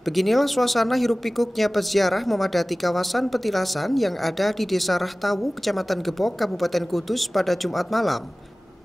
Beginilah suasana hiruk pikuknya peziarah memadati kawasan petilasan yang ada di Desa Rahtawu, Kecamatan Gebok, Kabupaten Kudus pada Jumat malam.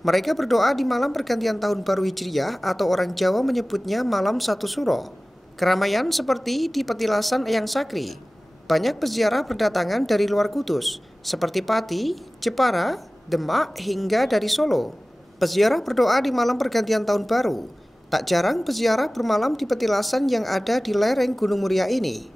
Mereka berdoa di malam pergantian tahun baru Hijriah atau orang Jawa menyebutnya malam satu suro. Keramaian seperti di petilasan Eyang Sakri. Banyak peziarah berdatangan dari luar Kudus, seperti Pati, Jepara, Demak, hingga dari Solo. Peziarah berdoa di malam pergantian tahun baru, Tak jarang peziarah bermalam di petilasan yang ada di lereng Gunung Muria ini.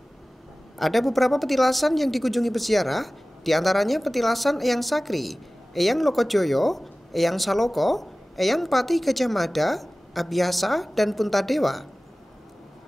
Ada beberapa petilasan yang dikunjungi peziarah, di antaranya petilasan Eyang Sakri, Eyang Lokojoyo, Eyang Saloko, Eyang Pati Gajah Mada, Abiasa, dan Puntadewa.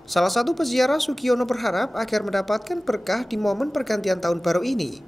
Salah satu peziarah Sugiono berharap agar mendapatkan berkah di momen pergantian tahun baru ini.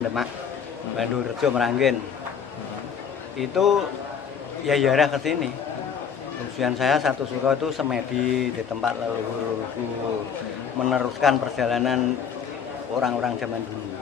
Demak, Bandung Rejo Meranggen. Itu ya yarah ke sini Tujuan saya satu suruh itu semedi di tempat leluhurku meneruskan perjalanan orang-orang zaman dulu.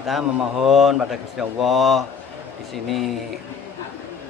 Kita memohon pada Gusti Allah di sini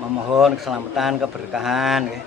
memohon keselamatan, keberkahan ya,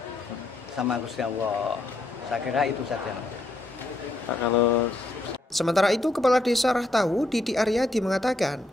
sama Gusti Allah. Saya kira itu saja. Pak kalau Sementara itu, Kepala Desa Rahtawu, Didi Aryadi mengatakan,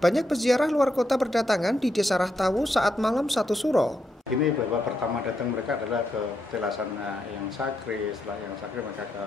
banyak peziarah luar kota berdatangan di Desa Rahtawu saat malam satu suro ini bahwa pertama datang mereka adalah ke petilasan yang sakri, setelah yang sakri mereka ke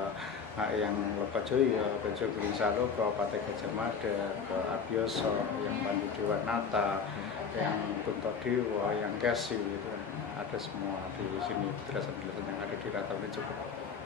yang Lokajoyo, ke Jogiling Salo, ke Pate Gajah Mada, ke Abioso, yang Pandu Dewa Nata, yang Kunto Dewa, yang Kesi, gitu. ada semua di sini petilasan-petilasan yang ada di Ratau ini cukup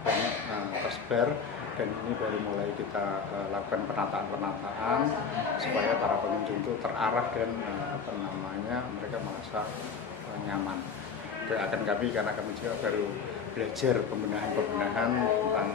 banyak uh, tersebar dan ini baru mulai kita uh, lakukan penataan-penataan supaya para pengunjung itu terarah dan uh, apa namanya mereka merasa nyaman. Akan kami karena kami juga baru belajar pembenahan-pembenahan tentang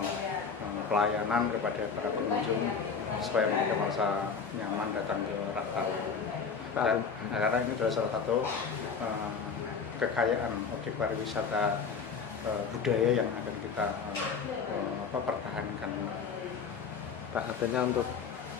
eh, pelayanan kepada para pengunjung supaya mereka merasa nyaman datang ke Raktal. Dan, nah, karena ini adalah salah satu uh, kekayaan objek pariwisata uh, budaya yang akan kita uh, apa, pertahankan. Pak, untuk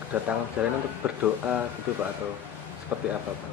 kedatangan jalan untuk berdoa gitu Pak atau seperti apa Pak?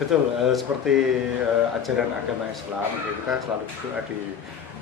Betul, uh, seperti uh, ajaran agama Islam, kita selalu berdoa di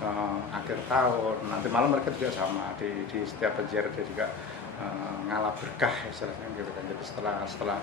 uh, akhir tahun. Nanti malam mereka juga sama di, di setiap penjara dia juga uh, ngalap berkah istilahnya gitu kan. Jadi setelah setelah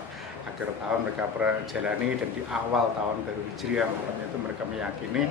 akhir tahun mereka berjalani dan di awal tahun baru Hijriah malamnya itu mereka meyakini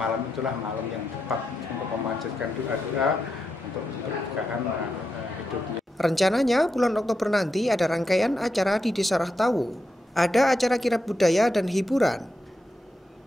malam itulah malam yang tepat untuk memanjatkan doa-doa untuk berkahan uh, hidupnya. Rencananya bulan Oktober nanti ada rangkaian acara di Desa Rahtawu ada acara kirap budaya dan hiburan.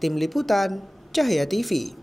Tim Liputan, Cahaya TV.